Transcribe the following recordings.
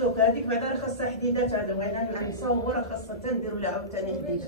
مسلوك هذيك بعدا راه خاصها حديدات هذا بغينا نصور خاصها تنديروا لها عاوتاني حديدات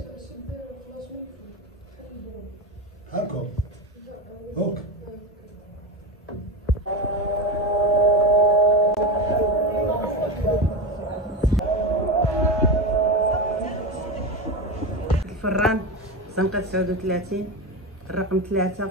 هاكم هوك. الفران زنقة 39 الرقم ثلاثة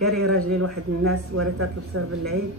كاري راجلي لواحد الناس ورثات البصير بالعيد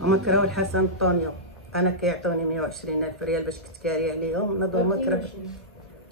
هما كراو الحسن الطونيو أنا كيعطوني 120 ألف ريال باش كنت كاري عليهم ناضو هما كراو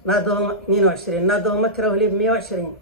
ناضو 22 ناضو كراو لي ب 120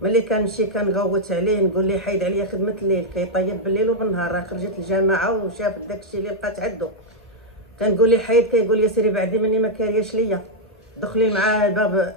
ملي كنمشي كنغوت عليه نقول ليه حيد عليا خدمة الليل كيطيب بالليل وبالنهار راه خرجت الجماعه وشافت داكشي اللي لقات عنده كنقول ليه حيد كيقول لي سيري بعدي مني ما كارياش ليا. دخلي مع باب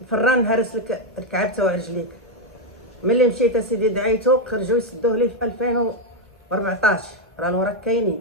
الفران هرس لك الكعب تاع رجليك. ملي مشيت أسيدي دعيتو خرجوا يسدوه لي في 2014 راه الوراك كاينين.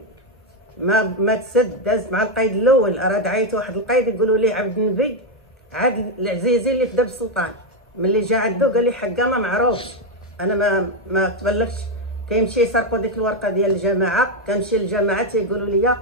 ما ما تسد داز مع القيد الأول راه دعيت واحد القيد يقولوا لي عبد النبي؟ عاد العزيزي اللي في داب السلطان ملي جا عندو قال لي حقا ما معروفش. أنا ما ما تبلغش. كيمشي يسرقوا ديك الورقة ديال الجماعة كنمشي للجماعة تيقولوا لي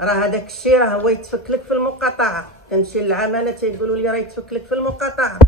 راه هذاك الشيء راه هو يتفك لك في المقاطعة. كنمشي للعماله تيقولوا لي راه يتفك لك في المقاطعة.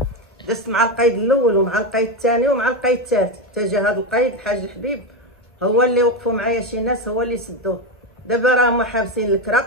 دزت مع القيد الأول ومع القيد الثاني ومع القيد الثالث. تجا هذا القيد الحاج الحبيب هو اللي وقفوا معايا شي ناس هو اللي سدوه. دابا راهم حابسين الكرا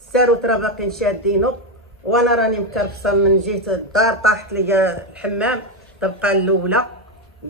الساروت راه باقيين شادينو وأنا راني مكرفصة من جهة الدار طاحت ليا الحمام تبقى الأولى.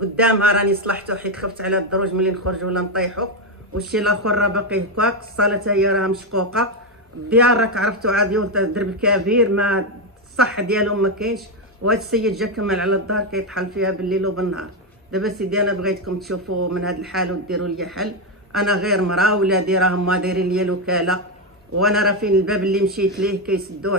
قدامها راني صلحته حيت خفت على الدروج ملي نخرجوا ولا نطيحوا والشي الأخر راه باقي هكاك الصالة هي راه مشقوقة. الديار راك عرفتو عاد درب كبير ما الصح ديالهم ما كاينش. وهذا السيد جا كمل على الدار كيطحن فيها بالليل وبالنهار. دابا سيدي أنا بغيتكم تشوفوا من هذا الحال وديروا لي حل. أنا غير مراه ولادي راهم ما دايرين لي الوكالة. وأنا راه فين الباب اللي مشيت ليه؟ كيسدوه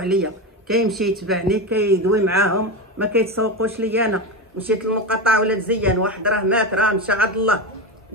عليا. كيمشي يتبعني كيدوي معاهم ما كيتسوقوش ليا أنا. مشيت للمقاطعة ولاد زيان واحد راه مات راه مشى عبد الله.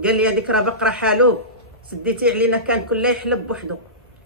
قال لي هذيك راه بقرة حالوب سديتي علينا كان كله يحلب بوحدو.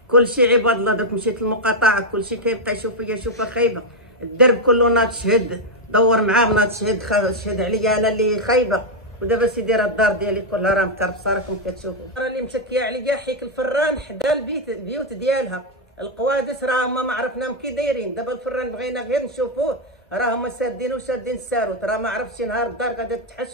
كلشي عباد الله درك مشيت للمقاطعة كلشي كيبقى يشوف فيا شوفه خايبة. الدرب كله ناض شهد. دور معاه ناض شهد شهد عليا أنا اللي خايبة. ودابا سيدي راه الدار ديالي كلها راه مكربصة راكم كتشوفوا. راه اللي مشكيه عليا حيك الفران حدا البيت البيوت ديالها. القوادس راه هما ما عرفناهم كي دايرين. دابا الفران بغينا غير نشوفوه. راه هما سادين وشادين الساروت. راه ما عرفتش شي نهار الدار غادا تحش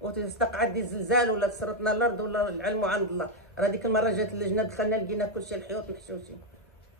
وتستقعد الزلزال ولا تصرتنا الأرض ولا العلم عند الله. راه ديك المرة جات اللجنة دخلنا لقينا كلشي الحيوط محشوشين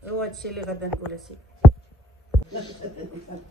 هو هادشي اللي غادا نقول سيدي.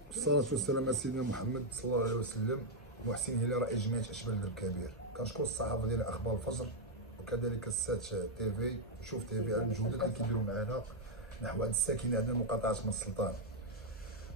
الصلاة والسلام على سيدنا محمد صلى الله عليه وسلم. محسن هلال رئيس جمعية أشبال الكبير كنشكر الصحافة ديال أخبار الفجر وكذلك السات تي في شوف تي في على المجهودات اللي كيديروا معنا نحو هاد الساكنة عندنا مقاطعة من السلطان.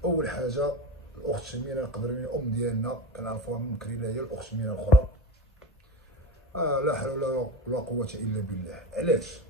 أول حاجة الأخت شميرة القدرية أم ديالنا كنعرفوها من كريلة هي الأخت شميرة الأخرى. آه لا حول ولا قوة إلا بالله. علاش؟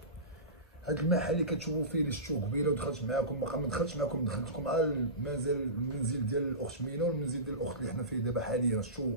هاد المحل اللي كتشوفوا فيه اللي شفتوه قبيله ودخلت معاكم ما دخلتش معاكم دخلتكم على المنزل المنزل ديال الأخت مينا والمنزل ديال الأخت اللي حنا فيه دابا حاليا شو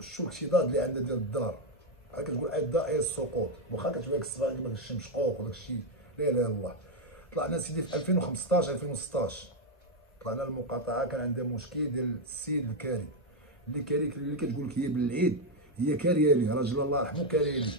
شو الاكتضاد اللي عندنا ديال الدار. بحال كتقول الدائره السقوط واخا كتبان لك الصغار كيما الشمس شقوق وداك الشيء. لا إلا الله. طلعنا سيدي في 2015 2016 طلعنا المقاطعة كان عندها مشكل ديال السيد الكاري. اللي كاري اللي كتقول لك هي بالعيد هي كاريه لي راجل الله يرحمه كاريه لي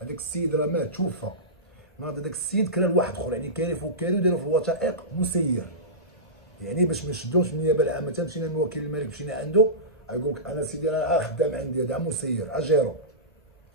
هذاك السيد راه مات توفى. ناض هذاك السيد كرا لواحد اخر يعني كاري كاري وداروا في الوثائق مسير. يعني باش ما نشدوش النيابة العامة مشينا للوكيل الملك مشينا عنده يقول لك أنا سيدي أنا خدام عندي هذا مسير أجيرو.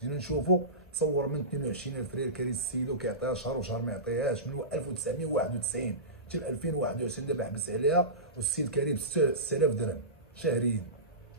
جينا نشوفوا تصور من 22000 ريال كاري السيد وكيعطيها شهر وشهر ما يعطيهاش من 1991 حتى 2021 دابا حبس عليها والسيد كاري ب 6000 درهم شهريا.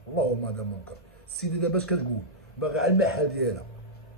اللهم هذا منكر. السيده دابا اش كتقول؟ باغي على المحل ديالها.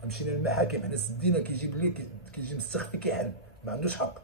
مشينا للمحاكم حنا سدينا كيجيب لي كيجي مستخفي كيحل ما عندوش حق.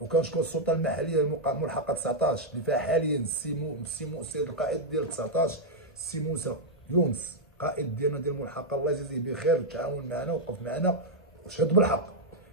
وكنشكر السلطة المحلية الملحقه 19 اللي فيها حاليا السي السي السيد القائد ديال 19 السي موسى يونس قائد ديالنا ديال الملحقه الله يجازيه بخير تعاون معنا وقف معنا وشهد بالحق.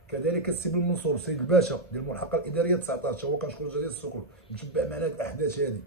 كذلك السي بالمنصور السيد الباشا ديال الملحقه الإدارية 19 هو كنشكر جزيل السكر. متبع معنا الأحداث هذه.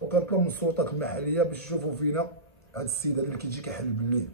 وكنطلب من السلطات المحلية باش يشوفوا فينا هذا السيد اللي كيجي كيحل بالليل.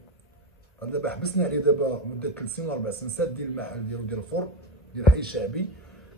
دابا حبسنا عليه دابا مدة 3 سنين ولا 4 سنين. ساد ديال المحل ديالو ديال الفرن ديال الحي الشعبي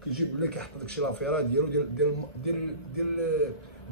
كيجيب لك كيحط داكشي لافيرا ديالو ديال ديال ديال ديال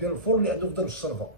ديال الفرن اللي عنده في دار الشرفة.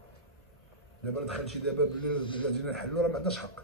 دابا دخل شي دابا بالليل جينا نحلو راه ما عندناش حق.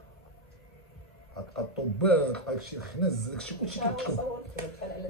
غتلقى الطبال تلقى داكشي الخنز داكشي كلشي كيتكب.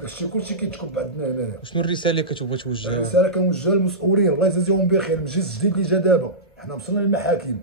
داكشي كلشي كيتكب عندنا هنايا. شنو الرسالة اللي كتبغي توجهها؟ الرسالة كنوجهها للمسؤولين. الله يجازيهم بخير. المجلس الجديد اللي جا دابا. حنا وصلنا للمحاكم.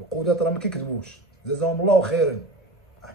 القضاة راه ما كيكذبوش. جزاهم الله خيرا.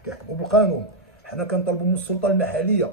كيحكموا بالقانون حنا كنطلبوا من السلطة المحلية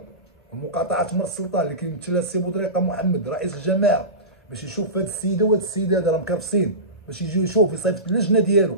ومقاطعة مر السلطان اللي كيمثلها السي بودريقه محمد رئيس الجماعة باش يشوف هاد السيدة وهاد السيدة هذا راه مكرفسين باش يجي يشوف يصيفط اللجنة ديالو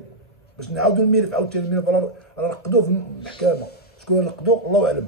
باش نعاودوا الملف عاوتاني الملف راه رقدوه في المحكمة. شكون رقدوه؟ الله أعلم.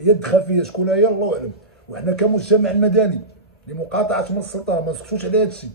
يد خفية شكون هي؟ الله أعلم. وحنا كمجتمع المدني لمقاطعه من السلطة ما نسكتوش على هذا الشيء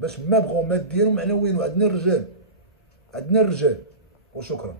باش ما بغوا ماديا ومعنويا وعندنا الرجال. عندنا الرجال. وشكرا.